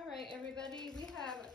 All right, everybody, we have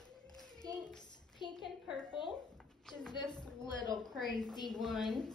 pinks, pink and purple, which is this little crazy one,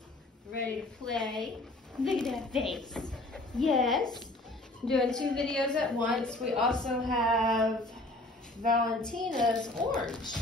ready to play. Look at that face. Yes. Doing two videos at once. We also have Valentina's orange.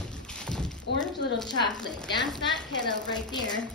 Orange little chocolate. That's that kiddo right there.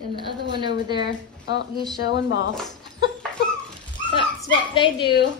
And the other one over there, oh, he's showing balls. That's what they do.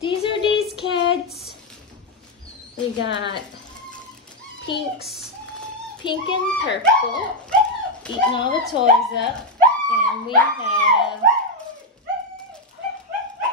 These are these kids. We got pinks, pink and purple, eating all the toys up. And we have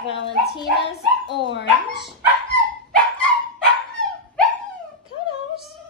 Valentina's orange.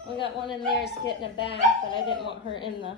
We got one in there is getting a bath, but I didn't want her in the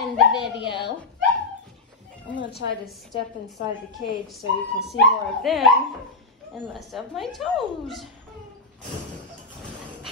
in the video. I'm gonna try to step inside the cage so you can see more of them and less of my toes.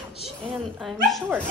Ouch, and I'm short.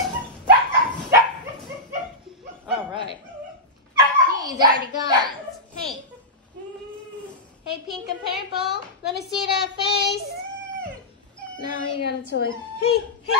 All right. He's already gone. Hey. Hey, pink and purple. Let me see that face. Now you got a toy. Hey, hey.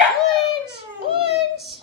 Orange, orange.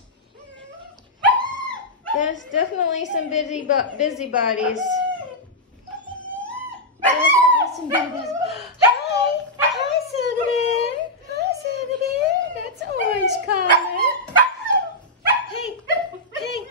There's definitely some busy bu busybodies. Hi, hi, Sugar. Hi, Sugar. That's orange color. Hey, hey,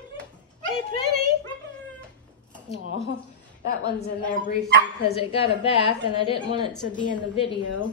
hey. Aw, that one's in there briefly because it got a bath and I didn't want it to be in the video.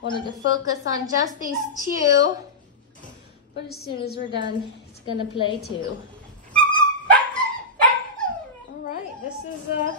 Wanted to focus on just these two. But as soon as we're done, it's gonna play too All right, this is uh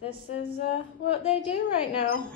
this is uh what they do right now.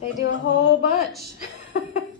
They do a whole bunch. okay.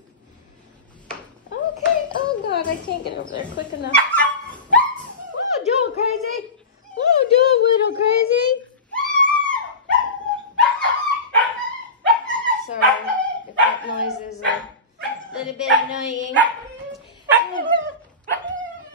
Oh God, I can't get over there quick enough. What doing crazy? What doing little crazy? Sorry if that noise is a little bit annoying.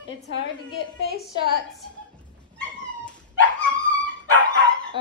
It's hard to get face shots.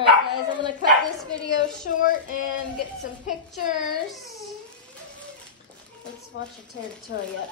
All right, guys, I'm gonna cut this video short and get some pictures. Let's watch her the toy up.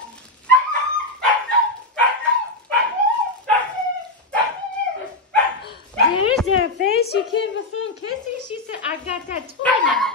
There's that face you came before kissing. She said, I got that toy now.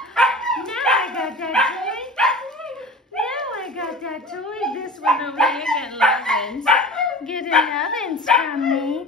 Now I got that toy. Now I got that toy. This one over here got lovins. Getting lovins from me.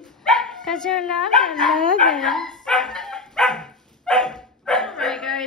Because you're loving lovins.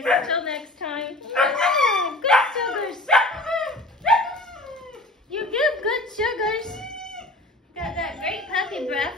Guys, until next time. good sugars. You give good sugars. Got that great puppy breath.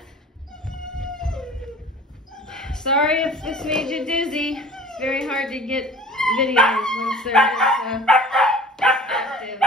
Sorry if this made you dizzy. It's very hard to get videos once they're this uh, active.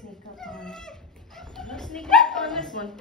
Sneak up on. No sneaking up on this one.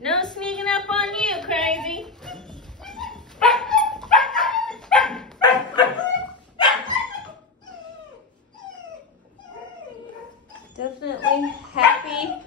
No sneaking up on you, crazy. Definitely happy,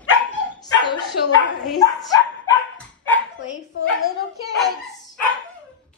playful little kids.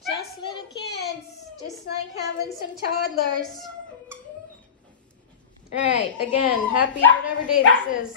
Just little kids, just like having some toddlers. All right, again, happy whatever day this is.